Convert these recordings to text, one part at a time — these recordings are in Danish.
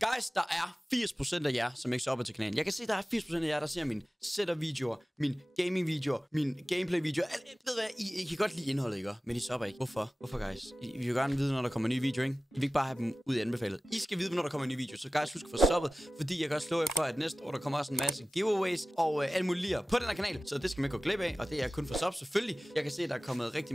Guys, der er 80% af jer, som ikke så op til kanalen. Jeg kan se, der er 80% af jer, der ser min setup-videoer, min gaming-videoer, min gameplay-videoer. Jeg ved hvad, I, I, kan godt lide indholdet, ikke? Men I stopper ikke. Hvorfor? Hvorfor, guys? I, I vil jo gerne vide, når der kommer en ny video, ikke? I vil ikke bare have dem ud i anbefalet. I skal vide, når der kommer en ny video. Så guys, husk at få stoppet, fordi jeg kan også slå jer for, at næste år, der kommer også en masse giveaways og øh, alt muligt på den her kanal. Så det skal man ikke gå glip af, og det er kun for sub selvfølgelig. Jeg kan se, at der er kommet rigtig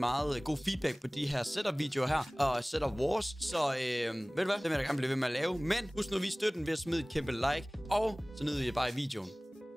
meget øh, god feedback på de her setup-videoer her, og setup wars. Så øh, ved du hvad? Det vil jeg gerne blive ved med at lave. Men husk nu at vise støtten ved at smide et kæmpe like, og så nyder vi bare i videoen.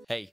Hey,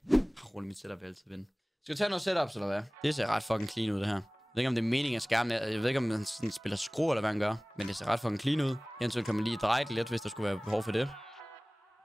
rulle mit setup altid ven. Skal vi tage noget setups, eller hvad? Det ser ret fucking clean ud, det her. Jeg ved ikke, om det er meningen at skærmen Jeg ved ikke, om man sådan spiller skru, eller hvad man gør. Men det ser ret fucking clean ud. Eventuelt kan man lige dreje det lidt, hvis der skulle være behov for det.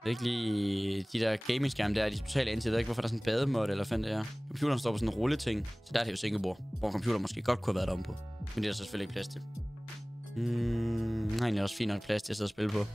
Det er ikke lige de der gaming-skærme der, de er totalt anti. Jeg ved ikke, hvorfor der er sådan en bademod eller fandt det her. Computeren står på sådan en rulleting. Så der er det jo Singapore, hvor computer måske godt kunne have været om på. Men det er der så selvfølgelig ikke plads til. Mm, nej, det er også fint nok plads til at sidde og spille på.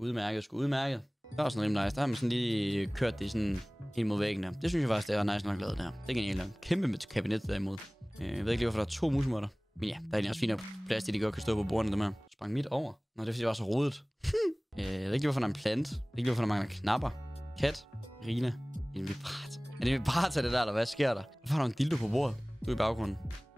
Skudmærket, skudmærket. Det er også sådan rimelig nice. Der har man sådan lige kørt det sådan helt mod væggen der. Det synes jeg faktisk, det er nice nok lavet der. Det er genialt. Kæmpe med kabinet derimod. Øh, jeg ved ikke lige, hvorfor der er to musmutter. Men ja, der er egentlig også fint nok plads til, de godt kan stå på bordene dem her. Sprang midt over. Nå, det er fordi, det var så rodet. øh, jeg ved ikke lige, hvorfor der er en plant. Jeg ved ikke lige, hvorfor der mangler knapper. Kat. Rina. En vibrator. Er det en vibrator, det der, eller hvad sker der? Hvorfor har du en dildo på bordet? Du er i baggrunden.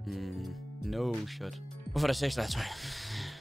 Mm, no shot. Hvorfor er der seks legetøj?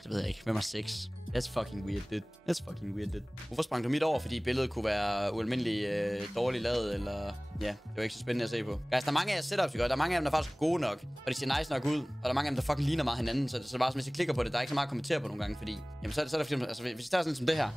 Det ved jeg ikke. Hvem har seks? That's fucking weird, dude. That's fucking weird, dude. Hvorfor sprang du midt over? Fordi billedet kunne være ualmindeligt øh, dårligt lavet, eller... Ja, det var ikke så spændende at se på. Guys, der er mange af jeres setups, Der er mange af dem, der er faktisk gode nok, og de ser nice nok ud. Og der er mange af dem, der fucking ligner meget hinanden. Så, så det er bare, som hvis jeg klikker på det, der er ikke så meget at kommentere på nogle gange, fordi... Jamen, så er det, så er det altså, hvis I tager sådan som det her,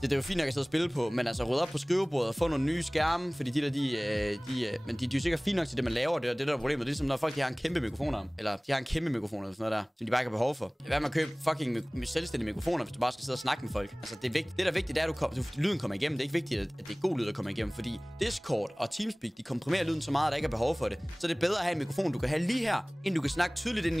det, det er jo fint nok at sidde og spille på, men altså rydde op på skrivebordet og få nogle nye skærme, fordi de der, de, øh, de, øh, men de, de er jo sikkert fint nok til det, man laver, det er det, der er problemet. Det er ligesom, når folk de har en kæmpe mikrofon eller de har en kæmpe mikrofon eller sådan noget der, som de bare ikke har behov for. Hvad med at købe fucking selvstændige mikrofoner, hvis du bare skal sidde og snakke med folk? Altså, det, er vigtigt. det der er vigtigt, det er, at du kom, du, lyden kommer igennem. Det er ikke vigtigt, at, at det er god lyd, der kommer igennem, fordi Discord og Teamspeak, de komprimerer lyden så meget, at der ikke er behov for det. Så det er bedre at have en mikrofon, du kan have lige her, end du kan snakke tydeligt ind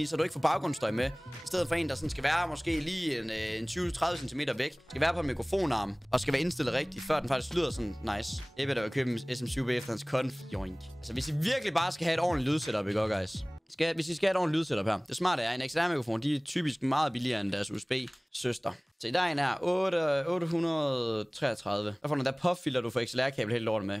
i, så du ikke får baggrundsstøj med. I stedet for en, der sådan skal være måske lige en, øh, en 20-30 cm væk, skal være på en mikrofonarm og skal være indstillet rigtigt, før den faktisk lyder sådan nice. Jeg vil da købe en SM7B efter hans conf. Joink. Altså, hvis I virkelig bare skal have et ordentligt lydsetup, ikke guys? Skal, hvis I skal have et ordentligt lydsetup her. Det smarte er, en XLR-mikrofon, de er typisk meget billigere end deres USB-søster. Så der er en her, 8, 833. Der får den der puff-filter, du får XLR-kabel helt lortet med.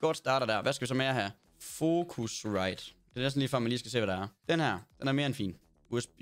Godt starter der. Hvad skal vi så mere have? Focusrite. Det er næsten lige før, man lige skal se, hvad der er. Den her, den er mere end fin.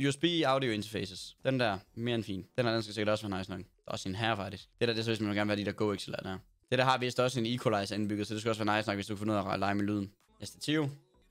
USB audio interfaces. Den der, mere end fin. Den her, den skal sikkert også være nice nok. Der er også en her faktisk. Det der, det er så, hvis man vil gerne de der Go der. Det der har vist også en equalizer indbygget, så det skal også være nice nok, hvis du kan finde ud af at lege med lyden. Stativ.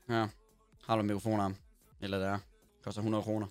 Ja. Har du en mikrofonarm? Eller der. Koster 100 kroner.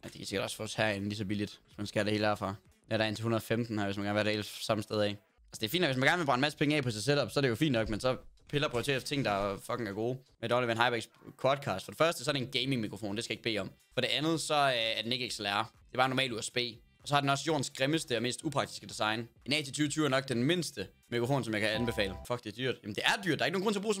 Ja, det kan sikkert også fås herinde lige så billigt, hvis man skal det hele herfra. Ja, der er en til 115 her, hvis man gerne vil have det hele samme sted af. Altså, det er fint nok, hvis man gerne vil brænde en masse penge af på sit setup, så er det jo fint nok, men så piller på til ting, der fucking er gode. Med Dolly Van Hybex Quadcast. For det første, så er det en gaming-mikrofon, det skal jeg ikke bede om. For det andet, så øh, er den ikke XLR. Det er bare normal USB. Og så har den også jordens grimmeste og mest upraktiske design. En AT2020 er nok den mindste mikrofon, som jeg kan anbefale. Fuck, det er dyrt. Jamen, det er dyrt. Der er ikke nogen grund til at bruge så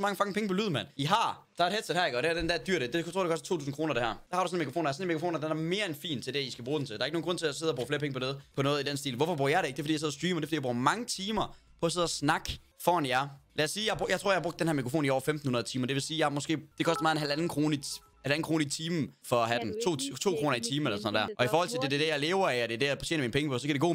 mange fucking penge på lyd, mand. I har. Der er et headset her, ikke? Og det er den der dyrt. Det, det tror jeg, det koster 2.000 kroner, det her. Der har du sådan en mikrofon. Der er sådan en mikrofon, der er mere end fin til det, I skal bruge den til. Der er ikke nogen grund til at sidde og bruge flere penge på det. På noget i den stil. Hvorfor bruger jeg det ikke? Det er, fordi jeg sidder og streamer. Det er, fordi jeg bruger mange timer på at sidde og snakke foran jer. Lad os sige, jeg, jeg tror, jeg har brugt den her mikrofon i over 1.500 timer. Det vil sige, jeg måske, det koster mig en halvanden krone i halvanden krone i timen for at have den. To, to kroner i timen eller sådan der. Og i forhold til det, det er det, jeg lever af, og det er det, jeg tjener mine penge på, så giver det god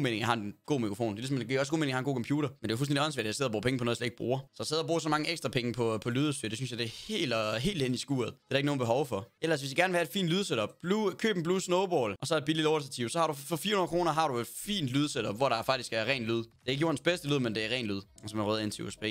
mening, at jeg har en god mikrofon. Det er ligesom, det giver også god mening, at jeg har en god computer. Men det er jo fuldstændig åndssvagt, at jeg sidder og bruger penge på noget, jeg slet ikke bruger. Så at sidde og bruge så mange ekstra penge på, på lydudstyr, det synes jeg, det er helt, og, helt hen i skuret. Det er der ikke nogen behov for. Ellers, hvis I gerne vil have et fint lydsetup, Blue, køb en Blue Snowball, og så et billigt lortestativ, så har du for 400 kroner har du et fint lydsetup, hvor der faktisk er ren lyd. Det er ikke jordens bedste lyd, men det er ren lyd. Og som er rød ind til USB.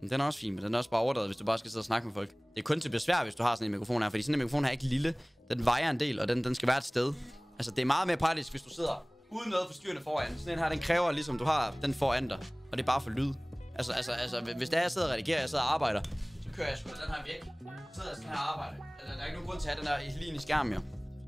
Men den er også fin, men den er også bare overdrevet, hvis du bare skal sidde og snakke med folk. Det er kun til besvær, hvis du har sådan en mikrofon her, fordi sådan en mikrofon her er ikke lille. Den vejer en del, og den, den skal være et sted. Altså, det er meget mere praktisk, hvis du sidder uden noget forstyrrende foran. Sådan en her, den kræver ligesom, du har den foran dig, og det er bare for lyd. Altså, altså, altså, hvis det er, jeg sidder og redigerer, jeg sidder og arbejder, så kører jeg sgu den her væk. Så sidder jeg sådan her og arbejder. Altså, der er ikke nogen grund til at have den der lige i skærmen, jo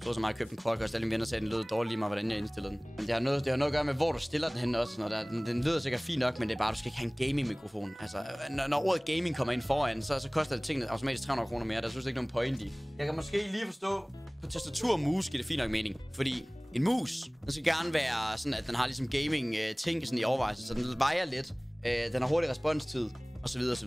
så meget, at købte en podcast, alle mine venner sagde, at den lød dårligt lige meget, hvordan jeg indstillede den. Men det har noget, det har noget at gøre med, hvor du stiller den hen også. Når der, den, den lyder sikkert fint nok, men det er bare, du skal ikke have en gaming-mikrofon. Altså, når, når, ordet gaming kommer ind foran, så, så koster det tingene automatisk 300 kroner mere. Der synes jeg ikke nogen point i. Jeg kan måske lige forstå, på tastatur og mus giver det fint nok mening. Fordi en mus, den skal gerne være sådan, at den har ligesom gaming-ting øh, sådan i overvejelse, så den vejer lidt. Øh, den har hurtig responstid og så videre, og så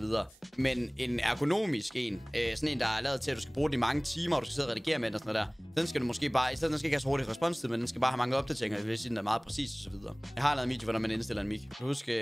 videre. Men en ergonomisk en, øh, sådan en, der er lavet til, at du skal bruge det i mange timer, og du skal sidde og redigere med den og sådan noget der, den skal du måske bare, i stedet den skal ikke have så hurtig responstid, men den skal bare have mange opdateringer, hvis den er meget præcis og så videre. Jeg har lavet en video, hvordan man indstiller en mic. Kan du huske,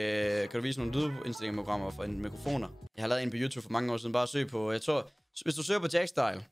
øh, kan du vise nogle lydindstillingsprogrammer for en mikrofoner? Jeg har lavet en på YouTube for mange år siden, bare søg på, jeg tror, hvis du søger på Jackstyle,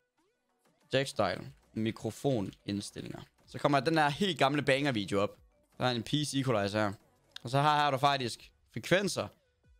Jackstyle, mikrofonindstillinger, så kommer den her helt gamle banger-video op. Der er en PC equalizer her. Og så har, har du faktisk frekvenser,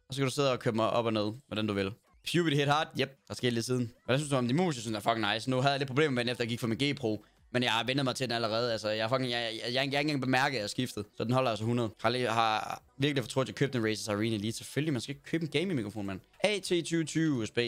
og så kan du sidde og køre mig op og ned, hvordan du vil. Puberty hit hard, yep, der skete lidt siden. Hvad synes du om de mus? Jeg synes, er fucking nice. Nu havde jeg lidt problemer med den, efter jeg gik for min G Pro. Men jeg har vendt mig til den allerede. Altså, jeg, fucking, jeg, jeg, jeg, jeg, jeg ikke engang bemærket, at jeg har skiftet. Så den holder altså 100. Jeg har, lige, har virkelig fortrudt, at jeg købte en Razer Arena Elite. Selvfølgelig, man skal ikke købe en gaming-mikrofon, mand. AT2020 USB.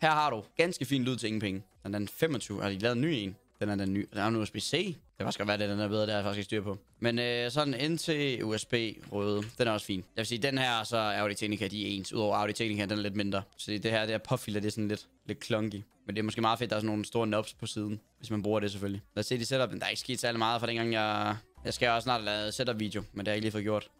Her har du ganske fin lyd til ingen penge. Den er 25. Har de lavet en ny en? Den er den nye. Der er en USB-C. Det var skal være det, den er bedre. Det har jeg faktisk ikke styr på. Men øh, sådan ind til USB røde, den er også fin. Jeg vil sige, den her, så er Audi Technica, de er ens. Udover Audi Technica, den er lidt mindre. Så det her, det her påfilter, det er sådan lidt, lidt klunky. Men det er måske meget fedt, der er sådan nogle store knobs på siden, hvis man bruger det selvfølgelig. Lad os se de setup. Der er ikke sket særlig meget, for dengang jeg... Jeg skal også snart lave setup video, men det har jeg ikke lige fået gjort.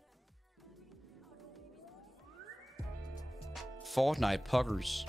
Fortnite Puckers.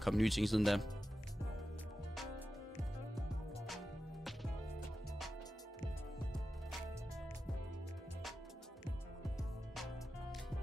Der kom nye ting siden da.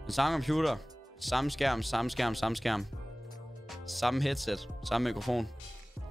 Den samme computer, samme skærm, samme skærm, samme skærm. Samme headset, samme mikrofon,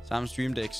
samme streamdecks.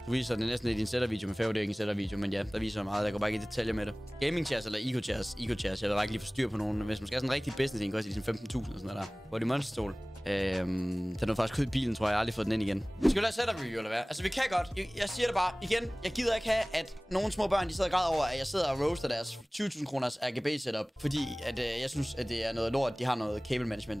Du viser det næsten i din setup-video med færgedækken setup-video, men ja, der viser meget. Jeg går bare ikke i detaljer med det. Gaming chairs eller eco chairs, eco chairs, jeg vil bare ikke lige få styr på nogen. Hvis man skal have sådan en rigtig business, en koster de sådan 15.000 og sådan noget der. Body monsterstol. Øhm, den er faktisk ud i bilen, tror jeg. Jeg har aldrig fået den ind igen. Skal vi lade sætte review, eller hvad? Altså, vi kan godt. Jeg, jeg siger det bare igen. Jeg gider ikke have, at nogle små børn, de sidder og græder over, at jeg sidder og roaster deres 20.000 kroners RGB setup. Fordi at, øh, jeg synes, at det er noget lort. De har noget cable management,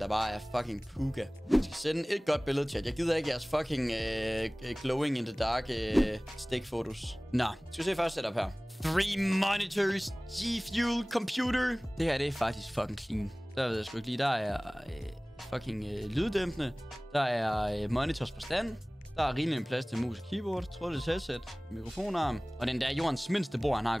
der bare er fucking puka. Jeg skal sende et godt billede, chat. Jeg gider ikke jeres fucking øh, øh glowing in the dark øh, stick fotos. Nå, skal vi se først setup her. Three monitors, G-Fuel computer. Det her, det er faktisk fucking clean. Der ved jeg sgu ikke lige, der er... Øh, fucking øh, lyddæmpende. Der er øh, monitors på stand. Der er rigelig en plads til mus og keyboard, trådløs headset, mikrofonarm. Og den der jordens mindste bord, han har at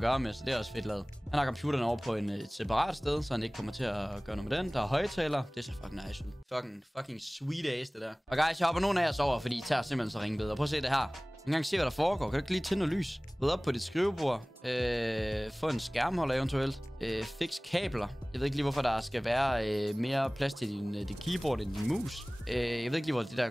gøre med, så det er også fedt lavet. Han har computeren over på en, øh, et separat sted, så han ikke kommer til at gøre noget med den. Der er højtaler. Det ser fucking nice ud. Fucking, fucking sweet ass, det der. Og guys, jeg hopper nogen af jer over, fordi I tager simpelthen så ringe bedre. Prøv at se det her. En engang se, hvad der foregår. Kan du ikke lige tænde noget lys? Ved op på dit skrivebord. Øh, få en skærmholder eventuelt. Øh, fix kabler. Jeg ved ikke lige, hvorfor der skal være øh, mere plads til din, øh, din keyboard end din mus. Øh, jeg ved ikke lige, hvor det der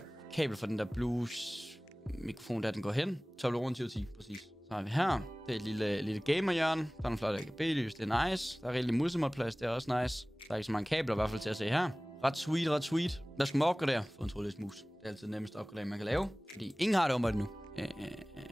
kabel for den der blues mikrofon der, den går hen. Toblerone 10, præcis. Så har vi her. Det er et lille, lille gamerhjørne. Der er nogle flotte RGB-lys. Det er nice. Der er rigtig musemodplads. Det er også nice. Der er ikke så mange kabler i hvert fald til at se her. Ret sweet, ret sweet. Hvad skal man opgradere? Få en trådløs mus. Det er altid nemmest opgradering, man kan lave. Fordi ingen har det om nu. Øh, øh, øh.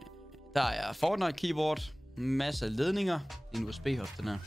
Der er Fortnite keyboard. Masser af ledninger. En USB-hop, den her.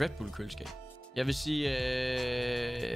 Red Bull køleskab. Jeg vil sige,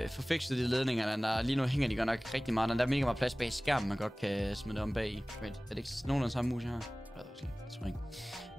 øh, få fikset de ledninger, der lige nu hænger de godt nok rigtig meget. Der er mega meget plads bag skærmen, man godt kan smide om bag i. Wait, er det ikke nogen af den samme mus, jeg har? Jeg tror ikke.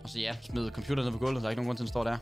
Og så ja, smid computeren ned på gulvet, der er ikke nogen grund til, at den står der.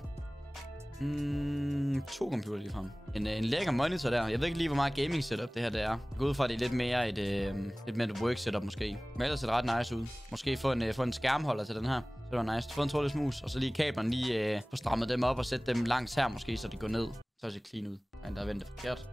Mm, to computer lige frem. En, øh, en lækker monitor der. Jeg ved ikke lige, hvor meget gaming setup det her det er. Jeg går ud fra, at det er lidt mere et, øh, lidt mere et work setup måske. Men ellers ser det ret nice ud. Måske få en, øh, få en skærmholder til den her. Så Det var nice. Få en trådløs mus, og så lige kablerne lige øh, få strammet dem op og sætte dem langs her måske, så de går ned. Så ser det clean ud. Han der er forkert.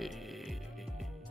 Øh,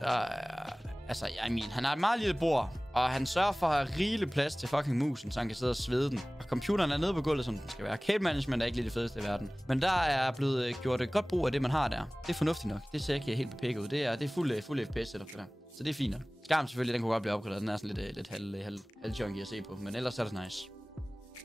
der er... Altså, jeg mener, han har et meget lille bord, og han sørger for at have rigelig plads til fucking musen, så han kan sidde og svede den. Og computeren er nede på gulvet, som den skal være. Cable management er ikke lige det fedeste i verden. Men der er blevet øh, gjort et godt brug af det, man har der. Det er fornuftigt nok. Det ser ikke helt bepækket ud. Det er, det er fuld, øh, fuld FPS setup for der. Så det er fint nok. Selvfølgelig, den kunne godt blive opgraderet. Den er sådan lidt, øh, lidt halv, halv, halv junky at se på. Men ellers er det nice.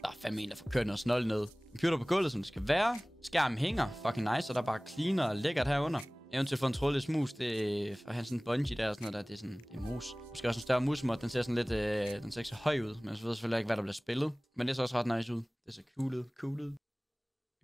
Der er fandme en, der får kørt noget snold ned. Computer på gulvet, som det skal være. Skærmen hænger. Fucking nice, og der er bare cleaner og lækkert herunder. Eventuelt få en trådløs mus, det er for at have sådan en bungee der og sådan noget der, det er sådan, det er mus. Måske også en større musmod, den ser sådan lidt, øh, den ser ikke så høj ud, men så ved jeg selvfølgelig ikke, hvad der bliver spillet. Men det ser også ret nice ud. Det ser cool ud, cool ud.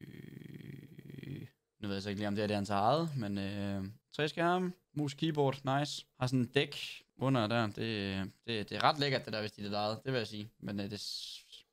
Øh, nu ved jeg så ikke lige, om det er det, han tager eget, men øh, tre skærme, mus, keyboard, nice. Har sådan en dæk under der, det, det, det er ret lækkert det der, hvis de er det eget, det vil jeg sige. Men øh, det,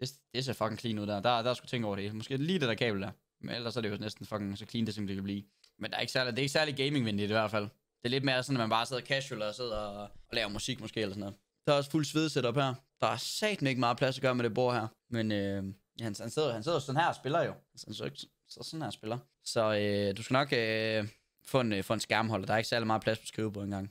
det, det ser fucking clean ud der. Der, der skulle tænke over det. Måske lige det der kabel der. Men ellers er det jo næsten fucking så clean, det simpelthen kan blive. Men der er ikke særlig, det er ikke særlig gamingvenligt i hvert fald. Det er lidt mere sådan, at man bare sidder casual og sidder og, og laver musik måske eller sådan noget. Der er også fuld svedesetup her. Der er satan ikke meget plads at gøre med det bord her. Men øh, Ja, han, han, sidder, han sidder sådan her og spiller jo. Altså, han sidder ikke så sådan her og spiller. Så øh, du skal nok øh, få, en, øh, få en skærmholder. Der er ikke særlig meget plads på skrivebordet engang.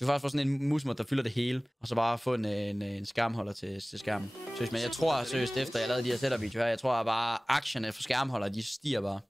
Du er faktisk for sådan en musmod, der fylder det hele, og så bare få en, en, en skærmholder til, til skærmen. Seriøst, men jeg tror seriøst, efter jeg lavede de her setup-videoer her, jeg tror at bare, aktierne for skærmholder, de stiger bare.